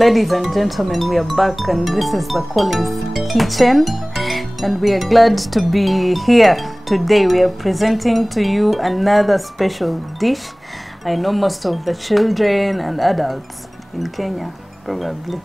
Ladies and gentlemen, we are back and this is the Collins Kitchen. And we are glad to be here today. We are presenting to you another special dish. I know most of the children and adults in Kenya probably.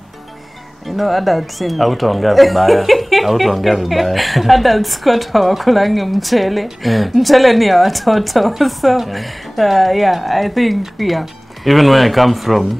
You know adults in hautaongea vibaya. Hautaongea vibaya. Adults kwetu hawakulangi mchele. Mchele ni ya watoto so uh, yeah i think yeah. Even where i come from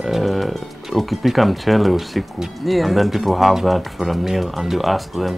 uh, ukipika mchele usiku Yeah. and then people have that for a meal and you ask them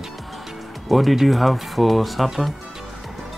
what did you have for supper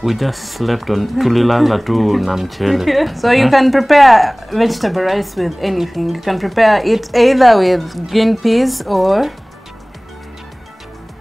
we just slept on tulilala tu na mchele So you can prepare vegetable rice with anything. You can prepare it either with green peas or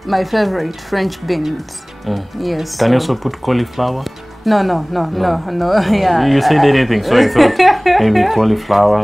my favorite French beans. Mm. Yes. can so. you also put cauliflower No, no, no, no, no. Yeah. you said anything so i thought maybe cauliflower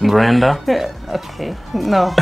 brenda Okay. No.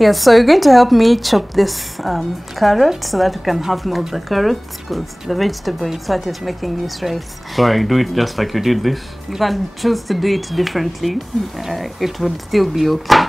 Yes, so you're going to help me chop this um, carrot so that we can have more of the carrots because the vegetable is what is making this rice. so i do it just like you did this You can choose to do it differently. Uh, it would still be okay.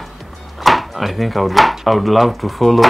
I think I would I would love to follow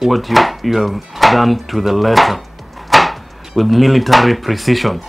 what you you have done to the letter with military precision.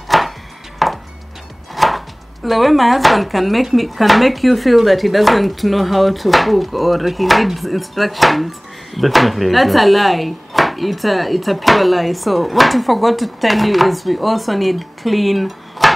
the way my husband can make me can make you feel that he doesn't know how to cook or he needs instructions Definitely. That's do. a lie it's a it's a pure lie so what i forgot to tell you is we also need clean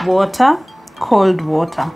water cold water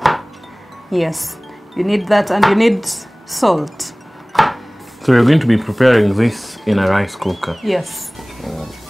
yes you need that and you need salt so you're going to be preparing this in a rice cooker. yes oh.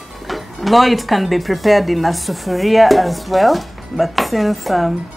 Though it can be prepared in a sufuria as well but since um,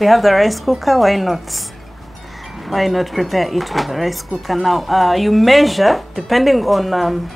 we have the rice cooker why not? Why not prepare it with the rice cooker? Now uh, you measure depending on um,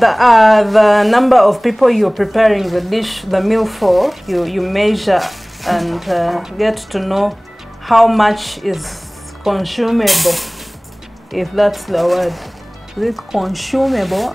the uh, the number of people you're preparing the dish the meal for you you measure and uh, get to know how much is consumable if that's the word. Is it consumable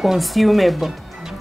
consumable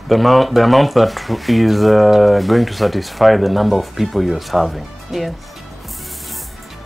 The amount the amount that is uh, going to satisfy the number of people you're serving. Yes.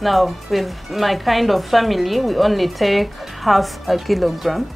Now, with my kind of family, we only take half a kilogram,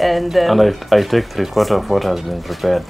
and, um, And I, I take three quarter of what has been prepared.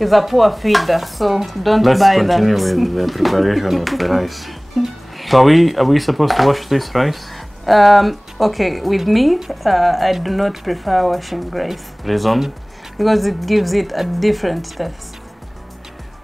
it's a poor feeder, so don't Let's buy continue that. with the preparation of the rice. So are we are we supposed to wash this rice? Um, okay, with me, uh, I do not prefer washing rice Reason? because it gives it a different taste.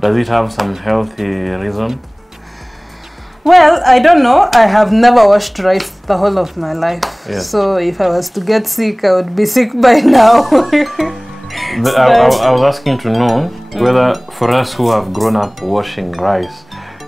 Does it have some healthy reason? Well, I don't know. I have never washed rice the whole of my life. Yeah. So if I was to get sick, I would be sick by now. The, I, I, I was asking to know whether for us who have grown up washing rice,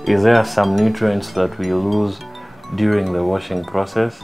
is there some nutrients that we lose during the washing process?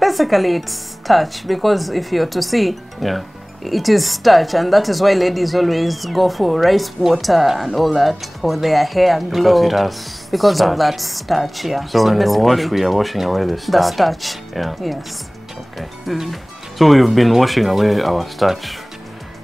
Basically, it's starch because if you're to see, Yeah. it is starch, and that is why ladies always go for rice water and all that for their hair Because glow it has because starch. of that starch. Yeah. So, when we wash, we are washing away the starch the starch. Yeah. Yes. Okay. Mm. So we've been washing away our starch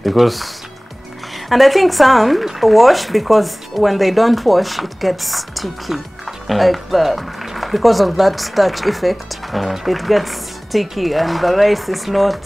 because And I think some wash because when they don't wash, it gets sticky. Mm. Like the because of that starch effect, mm. it gets sticky, and the rice is not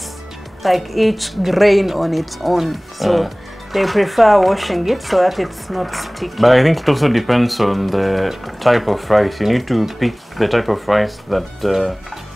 like each grain on its own. So they prefer washing it so that it's not sticky. But I think it also depends on the type of rice. You need to pick the type of rice that uh,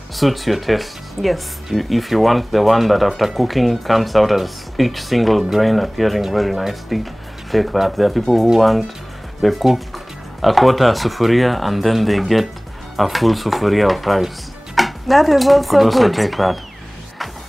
suits your taste. Yes. You, if you want the one that after cooking comes out as each single grain appearing very nicely, take that. There are people who want they cook a quarter sufuria and then they get a full sufuria of rice. That is Could also also good. take that.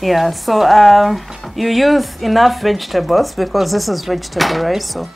Yeah, so um, you use enough vegetables because this is vegetable rice. So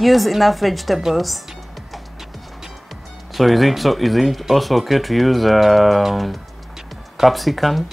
use enough vegetables. So is it so is it also okay to use um, capsicum?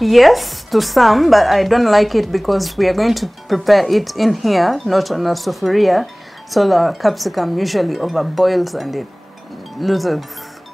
Yes, to some, but I don't like it because we are going to prepare it in here, not on a sufuria. So the capsicum usually overboils and it loses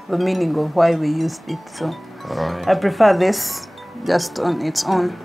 the meaning of why we used it. So Alright. I prefer this just on its own.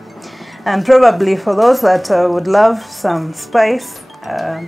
And probably for those that uh, would love some spice, uh,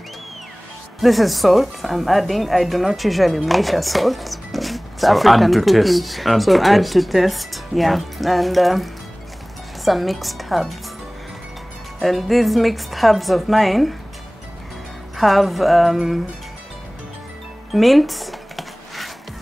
this is salt I'm adding. I do not usually measure salt. It's So add to taste, add so to add taste. to taste. Yeah, and um some mixed herbs. And these mixed herbs of mine have um, mint.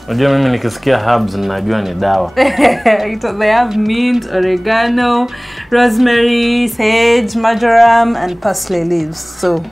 Unajua mimi nikisikia herbs ninajua ni dawa. they have mint, oregano, rosemary, sage, marjoram, and parsley leaves. So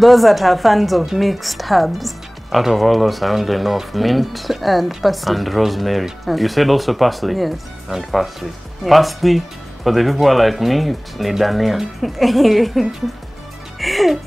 those that are fans of mixed herbs Out of all those, I only know of mint and parsley. and rosemary. And- You said also parsley yes. and parsley. Yeah. Parsley, for the people like me, it's ni dhania.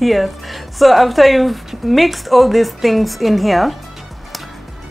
yes. So after you've mixed all these things in here,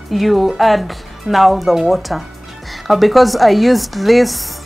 you add now the water. Now because I used this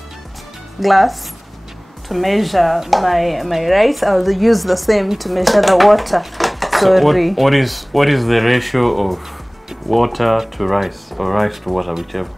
glass to measure my my rice, I'll use the same to measure the water. So what, Sorry. what is what is the ratio of water to rice or rice to water, whichever?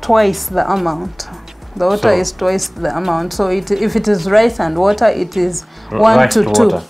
twice the amount. The water So- is twice the amount. So it, if it is rice and water, it is one rice to, two. water.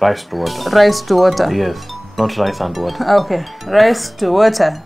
Rice to water. Rice to water. Yes, not rice and water. Okay, rice to water,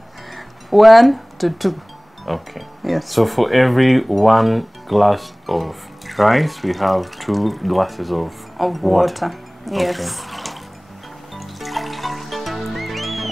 one to two. Okay. Yes. So for every one glass of rice, we have two glasses of of water. water. Yes.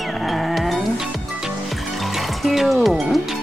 And two.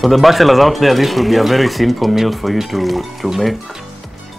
For the bachelors out there, this will be a very simple meal for you to, to make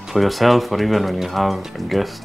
for yourself or even when you have a guest.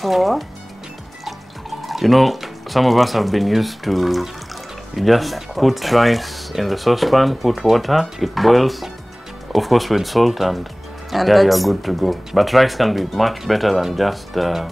Four. You know, some of us have been used to you just put rice in the saucepan, put water, it boils, of course with salt and And yeah, you're good to go. But rice can be much better than just uh,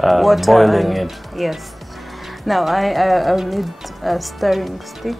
uh, water. boiling and- it. Yes. Now I, I I'll need a stirring stick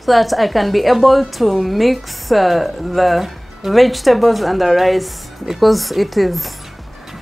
so that I can be able to mix uh, the vegetables and the rice because it is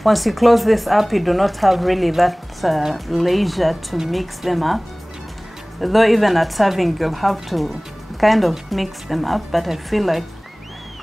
once you close this up you do not have really that uh, leisure to mix them up. Though even at serving you'll have to kind of mix them up but I feel like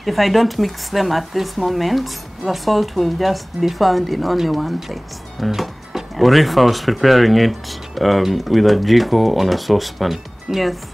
if I don't mix them at this moment the salt will just be found in only one place. Yeah, Or if I was preparing it um, with a jiko on a saucepan, yes.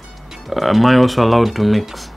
Am I also allowed to mix?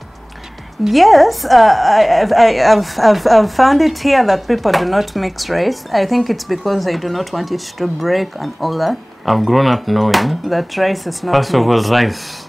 Yes, uh, I, I've, I, I've, I've, I've found it here that people do not mix rice. I think it's because they do not want it to break and all that. I've grown up knowing That rice is not. First of all, rice.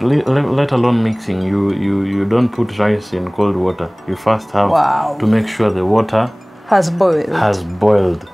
Le- le- let alone mixing, you, you, you don't put rice in cold water. You first have Wow. to make sure the water has boiled. has boiled.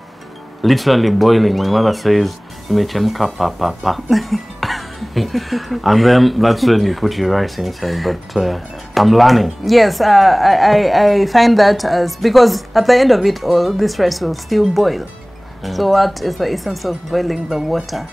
Literally boiling. My mother says, imechemka pa pa pa. and then that's when you put your rice inside. But uh, I'm learning. yes, uh, I, I, find that as because at the end of it all, this rice will still boil. So what is the essence of boiling the water?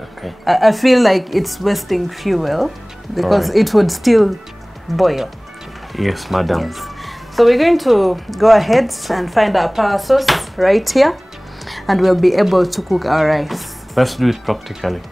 Okay. I, I feel like it's wasting fuel because Alright. it would still boil. Yes, madam. Yes. So we're going to go ahead and find our power source right here and we'll be able to cook our rice. Let's do it practically.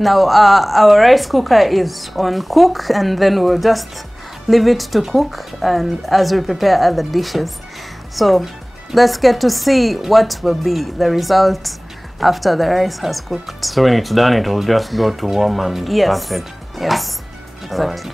Now uh, our rice cooker is on cook and then we'll just leave it to cook and as we prepare other dishes. So let's get to see what will be the result after the rice has cooked. So when it's done, it will just go to warm and Yes. that's it. Yes, exactly.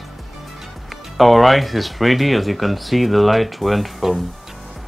Our rice is ready. As you can see, the light went from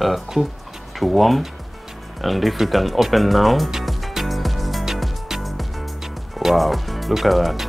uh, cook to warm. And if we can open now. Wow, look at that.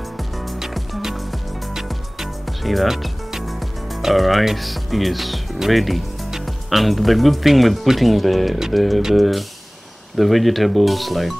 See that? Our rice is ready. And the good thing with putting the, the, the, the vegetables like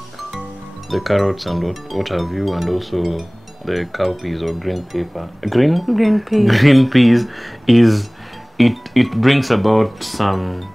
the carrots and what, what have you, and also the cowpeas or green paper, green Green pea. green peas is it it brings about some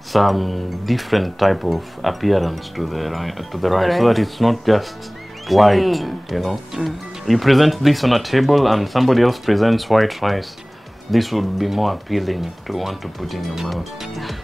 some different type of appearance to the to the rice so that it's not just white Plain. you know? You present this on a table and somebody else presents white rice this would be more appealing to want to put in your mouth.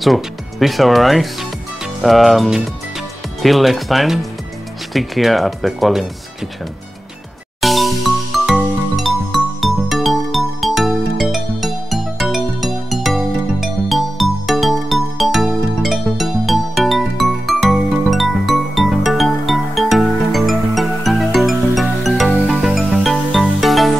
So this is our rice. Um, till next time stick here at the Collince kitchen